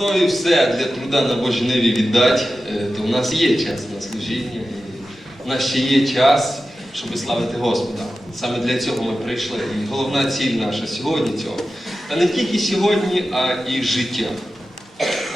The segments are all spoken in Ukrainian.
готові все для труда на Божій ниві віддати, е, то в нас є час на служіння, і в нас ще є час, щоб славити Господа. Саме для цього ми прийшли. І головна ціль наша сьогодні цього. Та не тільки сьогодні, а і життя.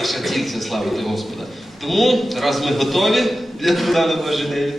Наша ціль це славити Господа. Тому, раз ми готові для труда на Божій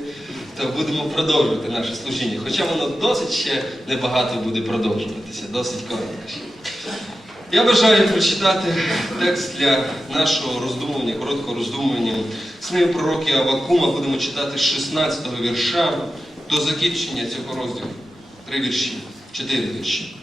то будемо продовжувати наше служіння. Хоча воно досить ще небагато буде продовжуватися, досить коротко ще. Я бажаю прочитати текст для нашого роздумування, короткого роздумування. Книги пророки Авакума будемо читати з 16 го вірша до закінчення цього розділу. Три вірші, чотири вірші.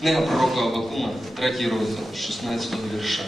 Книга пророка Авакума, третій розділ, 16 го вірша.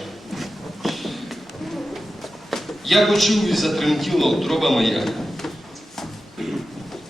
Я почув і затремтіла утроба моя.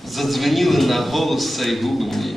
Задзвеніли на голос цей губи мої.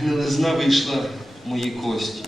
Гнилизна вийшла мої кості,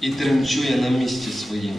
і тремчу я на місці своїм,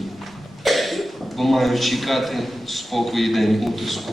бо маю чекати спокої день утиску,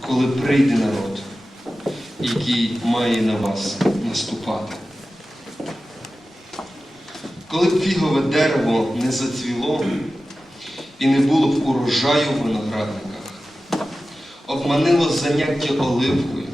коли прийде народ, який має на вас наступати. Коли б фігове дерево не зацвіло і не було б урожаю в виноградниках, обманило заняття оливкою,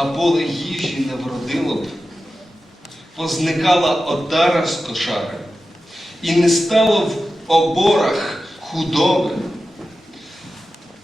а поле їжі не вродило б, позникала отара з кошари, і не стало в оборах худоби,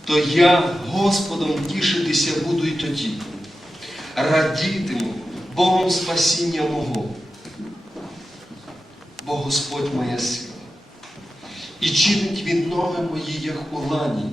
то я Господом тішитися буду й тоді, радітиму Богом спасіння мого, бо Господь моя сила, і чинить він ноги мої, як у лані,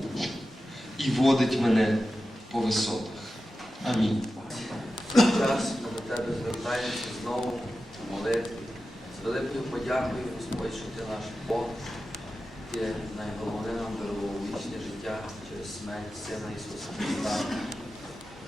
і водить мене по висотах. Амінь. Час ми до тебе звертаємося знову в молитві. З великою подякою, Господь, що ти наш Бог, ти найголовне нам дарував вічне життя через смерть Сина Ісуса Христа.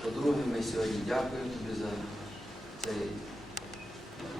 По-друге, ми сьогодні дякуємо тобі за цей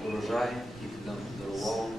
урожай, який ти нам дарував,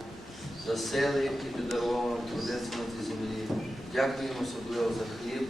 за сили, які ти дарував нам трудитися на цій землі. Дякуємо особливо за хліб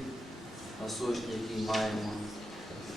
насущний, який маємо.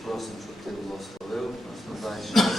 Просимо, щоб ти благословив нас на дальшому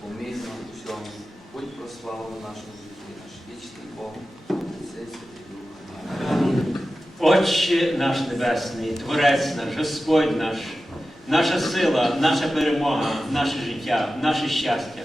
поміг нам у всьому. Будь прославлений в нашому житті, наш вічний Бог, Отець Святий Дух. Отче наш Небесний, Творець наш, Господь наш, наша сила, наша перемога, наше життя, наше щастя.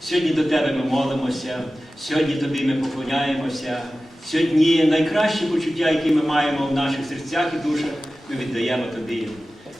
Сьогодні до Тебе ми молимося, сьогодні Тобі ми поклоняємося. Сьогодні найкращі почуття, які ми маємо в наших серцях і душах, ми віддаємо Тобі.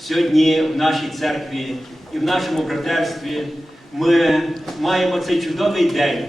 Сьогодні в нашій церкві і в нашому братерстві ми маємо цей чудовий день,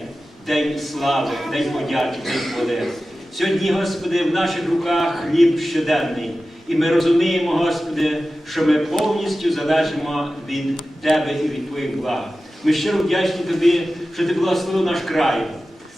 день слави, день подяки, день хвали. Сьогодні, Господи, в наших руках хліб щоденний. І ми розуміємо, Господи, що ми повністю залежимо від Тебе і від Твоїх благ. Ми щиро вдячні Тобі, що Ти благословив наш край,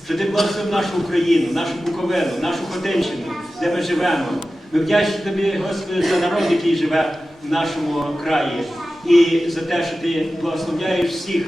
що Ти благословив нашу Україну, нашу Буковину, нашу Хотинщину, де ми живемо. Ми вдячні Тобі, Господи, за народ, який живе нашому краї, і за те, що Ти благословляєш всіх,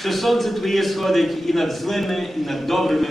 що сонце Твоє сходить і над злими, і над добрими.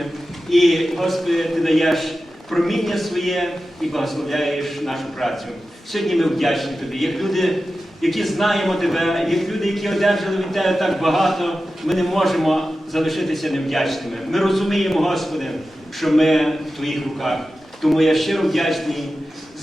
І, Господи, Ти даєш проміння своє і благословляєш нашу працю. Сьогодні ми вдячні Тобі, як люди, які знаємо Тебе, як люди, які одержали від Тебе так багато, ми не можемо залишитися невдячними. Ми розуміємо, Господи, що ми в Твоїх руках. Тому я щиро вдячний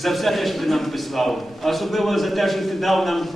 за все те, що Ти нам пислав, а особливо за те, що Ти дав нам,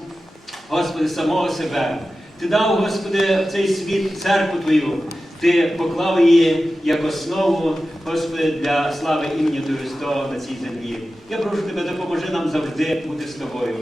Господи, самого себе. Ти дав, Господи, цей світ церкву Твою. Ти поклав її як основу, Господи, для слави імені Твого Христова на цій землі. Я прошу Тебе, допоможи нам завжди бути з Тобою.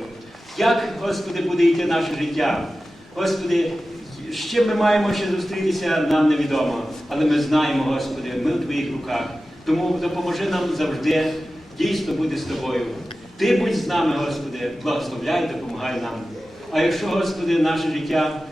Як, Господи, буде йти наше життя? Господи, з чим ми маємо ще зустрітися, нам невідомо. Але ми знаємо, Господи, ми в Твоїх руках. Тому допоможи нам завжди дійсно бути з Тобою. Ти будь з нами, Господи, благословляй, допомагай нам. А якщо, Господи, наше життя,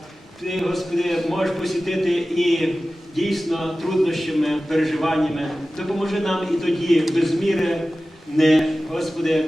Ти, Господи, можеш посітити і дійсно труднощами, переживаннями, допоможи нам і тоді без міри не, Господи,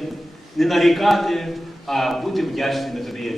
не нарікати, а бути вдячними Тобі.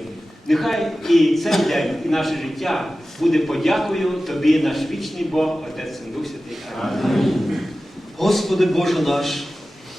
Нехай і цей день, і наше життя буде подякою Тобі, наш вічний Бог, Отець Дух Святий. Амінь. Господи Боже наш,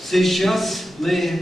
в цей час ми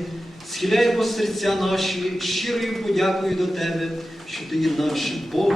схиляємо серця наші щирою подякою до Тебе, що Ти є наш Бог,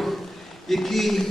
який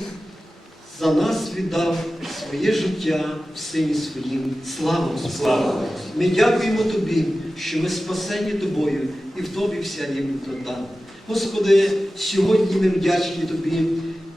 за нас віддав своє життя в сині своїм. Слава Слава! Ми дякуємо Тобі, що ми спасені Тобою, і в Тобі вся є пустота. Господи, сьогодні ми вдячні Тобі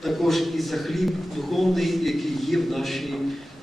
також і за хліб духовний, який є в нашій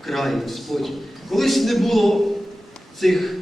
краї, Господь. Колись не було цих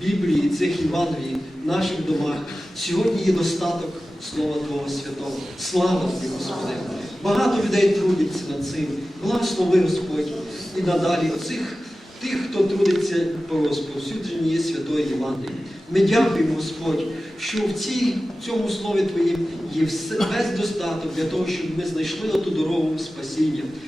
Біблій, цих Євангелій в наших домах. Сьогодні є достаток Слова Твого Святого. Слава Тобі, Господи! Багато людей трудяться над цим. Благослови, Господь, і надалі оцих тих, хто трудиться по розповсюдженні є Святої Євангелії. Ми дякуємо, Господь, що в цій, в цьому слові Твоїм є весь достаток для того, щоб ми знайшли на ту дорогу спасіння.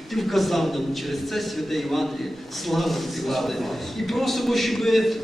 Ти вказав нам через це святе Євангеліє. Слава Господи! І просимо, щоб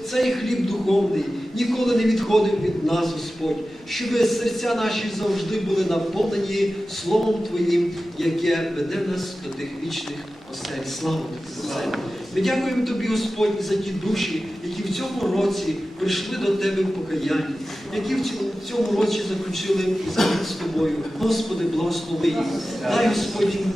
цей хліб духовний ніколи не відходив від нас, Господь, щоб серця наші завжди були наповнені Словом Твоїм, яке веде нас до тих вічних осель. Слава Тобі, Господи! Ми дякуємо Тобі, Господь, за ті душі, які в цьому році прийшли до Тебе в покаянні, які в цьому, році заключили завіт з Тобою. Господи, благослови їх. Дай, Господь, їм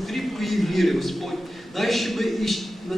кріпкої віри, Господь. Дай, щоб і на,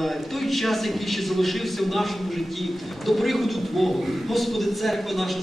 на той час, який ще залишився в нашому житті, до приходу Твого, Господи, церква наша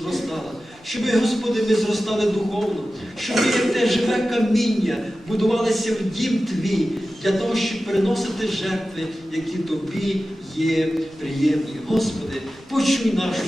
зростала. Щоб, Господи, ми зростали духовно, щоб ми, як те живе каміння, будувалися в дім Твій, для того, щоб переносити жертви, які Тобі є приємні. Господи, почуй нашу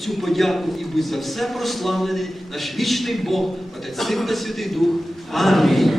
цю подяку і будь за все прославлений наш вічний Бог, Отець Син та Святий Дух. Амінь.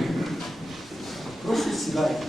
Прошу сідайте.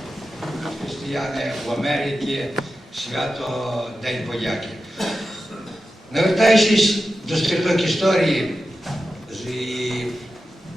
християни в Америці свято День подяки. Навертаючись до історії, і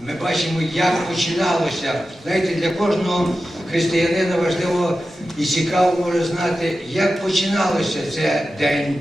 ми бачимо, як починалося. Знаєте, для кожного християнина важливо і цікаво може знати, як починалося це день,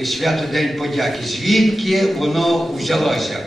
е, свято День подяки, звідки воно взялося.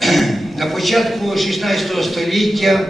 На початку 16 століття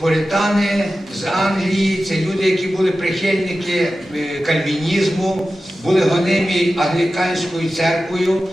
Пуритани з Англії, це люди, які були прихильники е, кальвінізму, були гонимі англіканською церквою,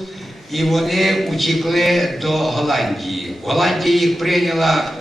і вони утікли до Голландії. Голландія їх прийняла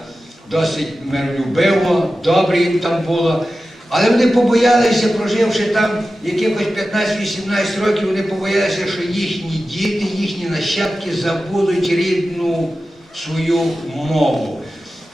досить миролюбиво, добре їм там було. Але вони побоялися, проживши там якихось 15-18 років, вони побоялися, що їхні діти, їхні нащадки забудуть рідну свою мову.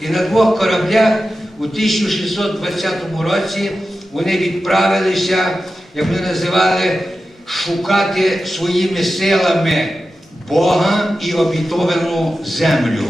І на двох кораблях у 1620 році вони відправилися, як вони називали, шукати своїми силами Бога і обітовану землю.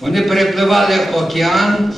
Вони перепливали океан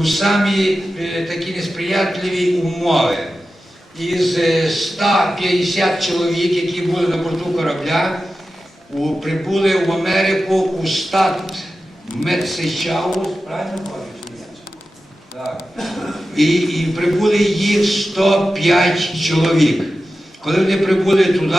у самі е, такі несприятливі умови. Із е, 150 чоловік, які були на борту корабля, прибули в Америку у штат Медсичаус, правильно кажу? Так. І, і прибули їх 105 чоловік. Коли вони прибули туди,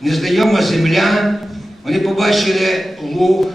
незнайома земля, вони побачили луг,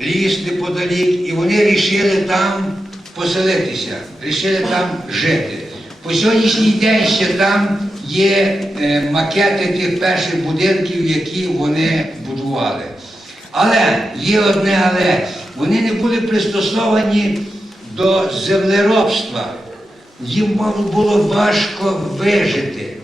ліс неподалік, і вони вирішили там поселитися, вирішили там жити. По сьогоднішній день ще там є е, макети тих перших будинків, які вони будували. Але є одне але, вони не були пристосовані до землеробства. Їм було- важко вижити.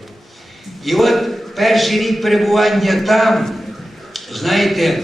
І от перший рік перебування там, знаєте,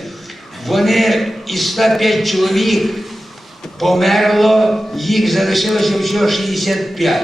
вони із 105 чоловік померло, їх залишилося всього 65.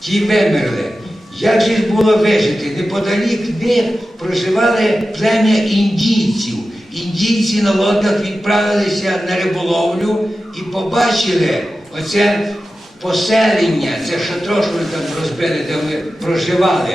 Ті вимерли. Як же було вижити? Неподалік них проживали плем'я індійців. Індійці на лодках відправилися на риболовлю і побачили оце поселення, це що вони там розбили, де вони проживали.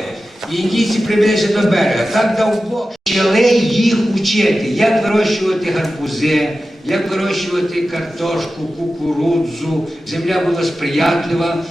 І індійці прибилися до берега. Так дав Бог. Почали їх учити, як вирощувати гарбузи, як вирощувати картошку, кукурудзу. Земля була сприятлива.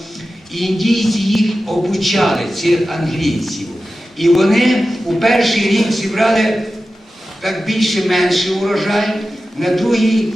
І індійці їх обучали, цих англійців. І вони у перший рік зібрали так більше-менше урожай, на другий,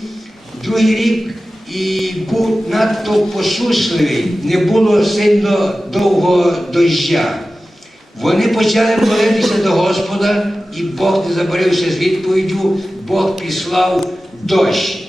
другий рік і був надто посушливий, не було сильно довго доща. Вони почали молитися до Господа, і Бог не забарився з відповіддю, Бог післав дощ.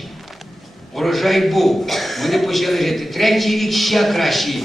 Урожай був. вони почали жити. Третій рік ще кращий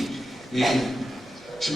е,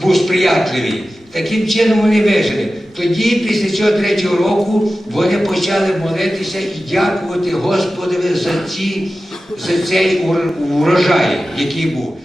був сприятливий. Таким чином вони вижили. Тоді, після цього третього року, вони почали молитися і дякувати Господові за, ці, за цей ур- урожай, який був.